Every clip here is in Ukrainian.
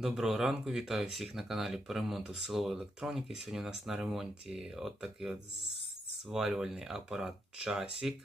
Доброго ранку, вітаю всіх на каналі по ремонту силової електроніки. Сьогодні у нас на ремонті от такий от зварювальний апарат Часік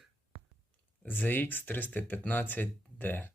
ZX315D.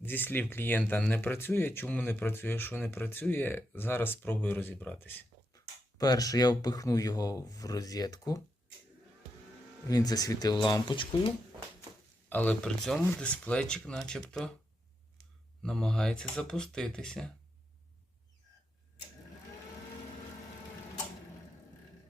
Зі слів клієнта не працює. Чому не працює, що не працює, зараз спробую розібратися. Перше я впихнув його в розетку. Він засвітив лампочкою, але при цьому дисплейчик начебто намагається запуститися.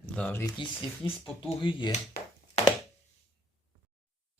Да, якісь, якісь потуги є.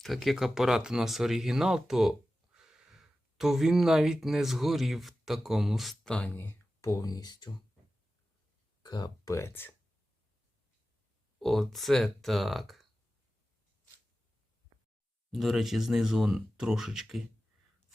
Так як апарат у нас оригінал, то, то він навіть не згорів в такому стані повністю. Капець. Оце так. До речі, знизу он трошечки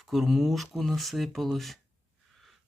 в кормушку насипалось.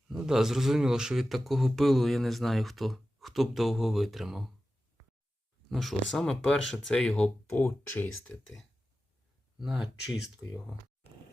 Ну так, да, зрозуміло, що від такого пилу я не знаю, хто, хто б довго витримав. Ну що, саме перше це його почистити. На чистку його.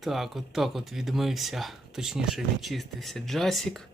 Так, от так от відмився, точніше відчистився джасік.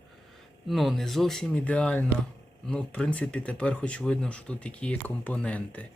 Ну, не зовсім ідеально. Ну, в принципі, тепер хоч видно, що тут які є компоненти.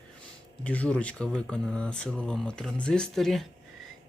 Діжурочка виконана на силовому транзисторі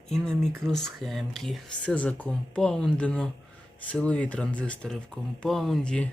і на мікросхемки. Все закомпаундено. Силові транзистори в компаунді.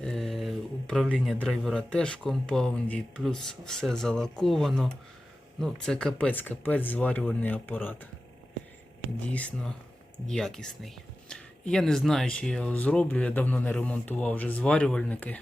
Е, управління драйвера теж в компаунді, плюс все залаковано. Ну, Це капець-капець зварювальний апарат. Дійсно якісний. Я не знаю, чи я його зроблю. Я давно не ремонтував вже зварювальники.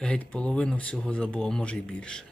Геть половину всього забув, а може й більше.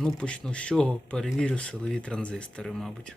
Ну, почну з чого, перевірю силові транзистори, мабуть.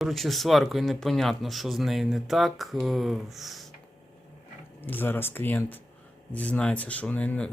Коротше, сваркою непонятно, що з нею не так. Е, Зараз клієнт дізнається, що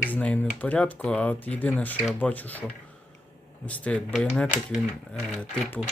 з нею не в порядку, а от єдине, що я бачу, що ось цей байонетик, він, е, типу,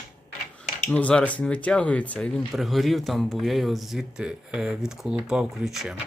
ну зараз він витягується і він пригорів там, бо я його звідти е, відколупав ключем.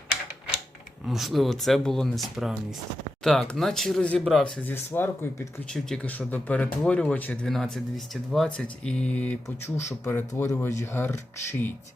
Можливо, це було несправність. Так, наче розібрався зі сваркою, підключив тільки що до перетворювача 12220 і почув, що перетворювач гарчить.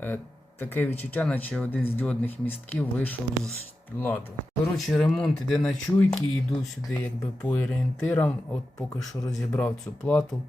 Е, Таке відчуття, наче один з діодних містків вийшов з ладу. Коротше, ремонт іде на чуйки, йду сюди якби по орієнтирам. От поки що розібрав цю плату.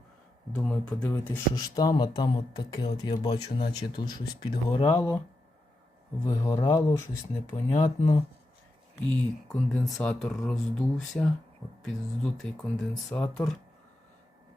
Думаю, подивитись, що ж там, а там от таке от я бачу, наче тут щось підгорало, вигорало, щось непонятно. І конденсатор роздувся. От підздутий конденсатор.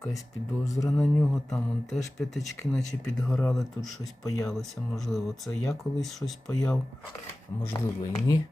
Якась підозра на нього. Там вон теж п'ятички наче підгорали, тут щось паялося. Можливо, це я колись щось паяв, можливо і ні.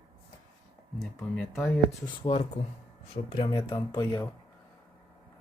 Не пам'ятаю цю сварку, що прям я там паяв.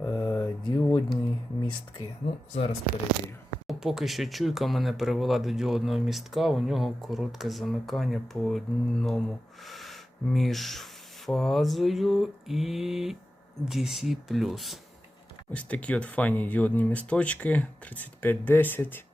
Е, діодні містки. Ну, зараз перевірю. Поки що чуйка мене привела до діодного містка, у нього коротке замикання по одному між фазою і DC. Ось такі от файні діодні місточки 3510.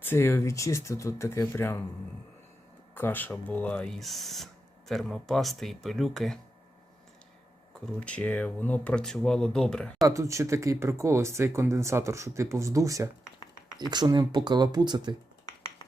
Це його відчистив, тут таке прям каша була із термопасти і пилюки. Коротше, воно працювало добре. А тут ще такий прикол, ось цей конденсатор, що типу вздувся. Якщо ним покалапуцати,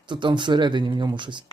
то там всередині в ньому щось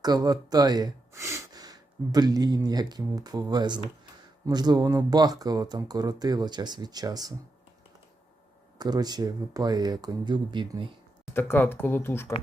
калатає. Блін, як йому повезло. Можливо, воно бахкало, там коротило час від часу. Коротше, випає кондюк бідний. Така от колотушка.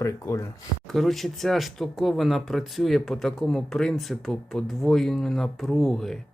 Прикольно. Коротше, ця штуковина працює по такому принципу подвоєння напруги.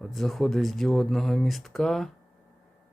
От заходить з діодного містка,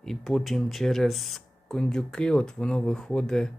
і потім через кондюки от воно виходить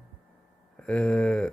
е,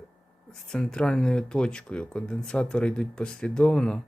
з центральною точкою. Конденсатори йдуть послідовно.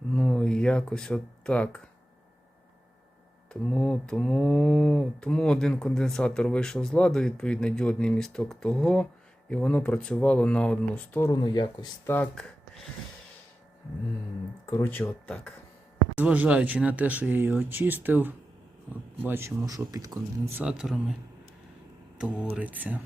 Ну, якось от так. Тому, тому, тому один конденсатор вийшов з ладу, відповідно, діодний місток того. І воно працювало на одну сторону, якось так. Коротше, от так. Зважаючи на те, що я його чистив, от бачимо, що під конденсаторами твориться.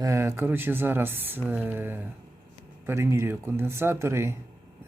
Е, Коротше, зараз е, перемірюю конденсатори.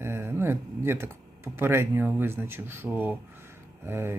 Е, Ну, я так попередньо визначив, що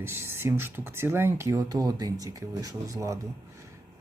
7 штук ціленькі, ото один тільки вийшов з ладу.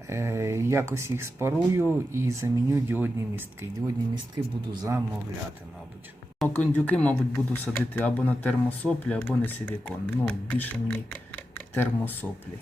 Е, якось їх спарую і заміню діодні містки. Діодні містки буду замовляти, мабуть. А кондюки, мабуть, буду садити або на термосоплі, або на силікон. Ну, більше мені термосоплі.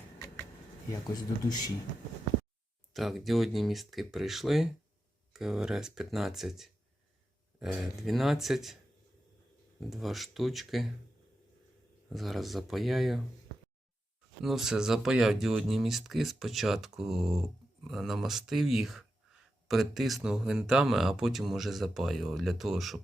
Якось до душі. Так, діодні містки прийшли. КВРС 15 е, 12. Два штучки. Зараз запаяю. Ну все, запаяв діодні містки. Спочатку намастив їх, притиснув гвинтами, а потім уже запаював для того, щоб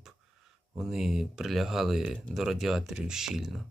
вони прилягали до радіаторів щільно.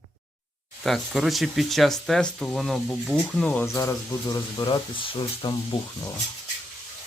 Так, коротше, під час тесту воно бухнуло. Зараз буду розбиратись, що ж там бухнуло.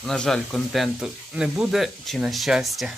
На жаль, контенту не буде, чи на щастя.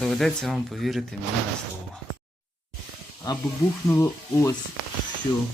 Доведеться вам повірити мені на слово. Або бухнуло ось що.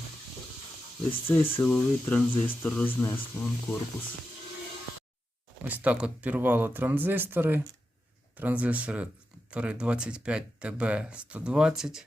Ось цей силовий транзистор рознесло вон корпус. Ось так от пірвало транзистори. Транзистори 25 ТБ 120.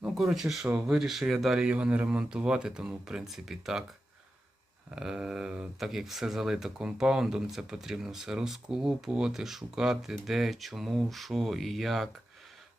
Ну, коротше що, вирішив я далі його не ремонтувати, тому в принципі так. Е, так як все залито компаундом, це потрібно все розколупувати, шукати, де, чому, що і як.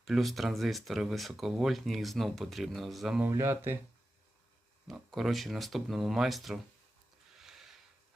Плюс транзистори високовольтні, їх знов потрібно замовляти. Ну, коротше, наступному майстру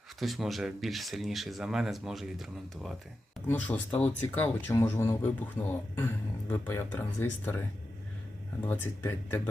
хтось може більш сильніший за мене зможе відремонтувати. Ну що, стало цікаво, чому ж воно вибухнуло. Випаяв транзистори 25 ТБ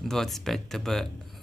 25 ТБ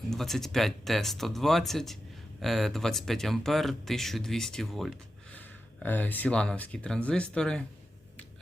25 Т120 е, 25 Ампер 1200 вольт. Е, Сілановські транзистори.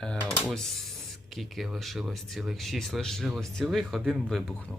Е, Ось скільки лишилось цілих. 6 лишилось цілих, один вибухнув.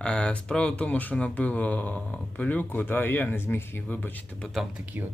Е, Справа в тому, що набило пилюку, да, і я не зміг її вибачити, бо там такі от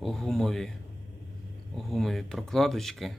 гумові, гумові прокладочки.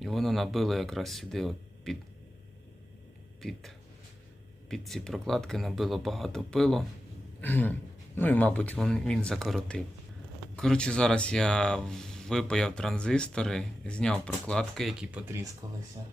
І воно набило якраз сюди от під, під, під ці прокладки набило багато пилу. ну і, мабуть, він, він закоротив. Коротше, зараз я випаяв транзистори, зняв прокладки, які потріскалися.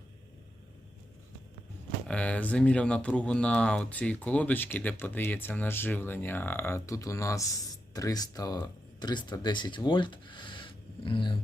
Е, Заміряв напругу на цій колодочці, де подається наживлення. Тут у нас 300, 310 вольт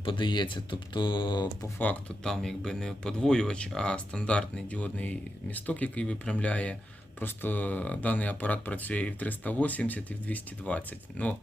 подається. Тобто, по факту, там якби не подвоювач, а стандартний діодний місток, який випрямляє. Просто даний апарат працює і в 380, і в 220. Ну,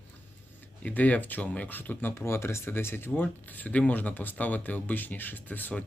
Ідея в чому? Якщо тут напруга 310 вольт, то сюди можна поставити обичні 600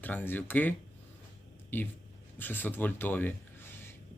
транзюки і 600 вольтові.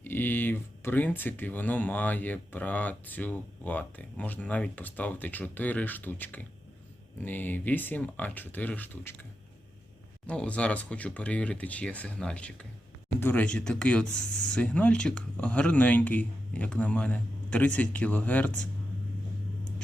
І в принципі воно має працювати. Можна навіть поставити 4 штучки. Не 8, а 4 штучки. Ну, зараз хочу перевірити, чи є сигнальчики. До речі, такий от сигнальчик гарненький, як на мене. 30 кГц.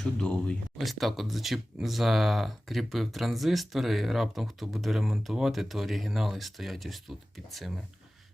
Чудовий. Ось так от зачіп... закріпив транзистори. Раптом хто буде ремонтувати, то оригінали стоять ось тут під цими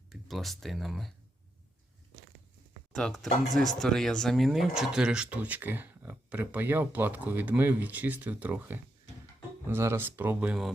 під пластинами. Так, транзистори я замінив 4 штучки. Припаяв, платку відмив, відчистив трохи. Зараз спробуємо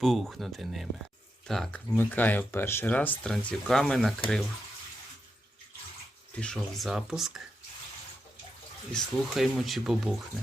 бухнути ними. Так, вмикаю перший раз, транзюками накрив. Пішов запуск. І слухаємо, чи бобухне.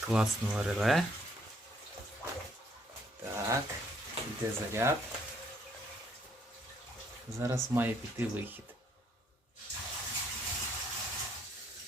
Класного реле. Так, йде заряд. Зараз має піти вихід.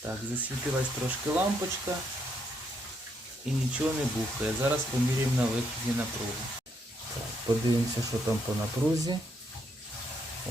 Так, засвітилась трошки лампочка. І нічого не бухає. Зараз поміряємо на виході напругу. Так, подивимося, що там по напрузі.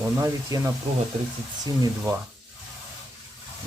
О, навіть є напруга 37,2.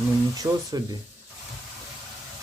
Ну нічого собі.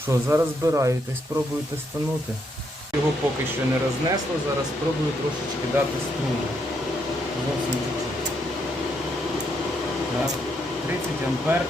Що, зараз збираєте, спробуєте станути. Його поки що не рознесло, зараз спробую трошечки дати струму. Зовсім. Так, 30 ампер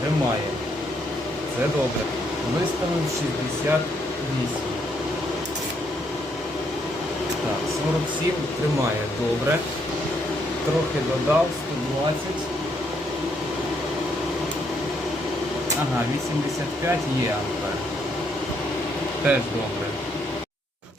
тримає. Це добре. Виставив 68. Так, 47 тримає добре. Трохи додав, 120. Ага, 85 є ампер. Теж добре.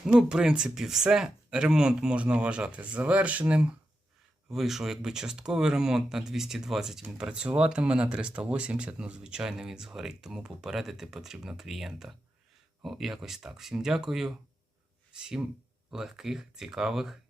Ну, в принципі, все. Ремонт можна вважати завершеним. Вийшов якби частковий ремонт, на 220 він працюватиме, на 380, ну, звичайно, він згорить, тому попередити потрібно клієнта. О, якось так. Всім дякую, всім легких, цікавих,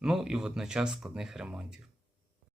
ну і водночас складних ремонтів.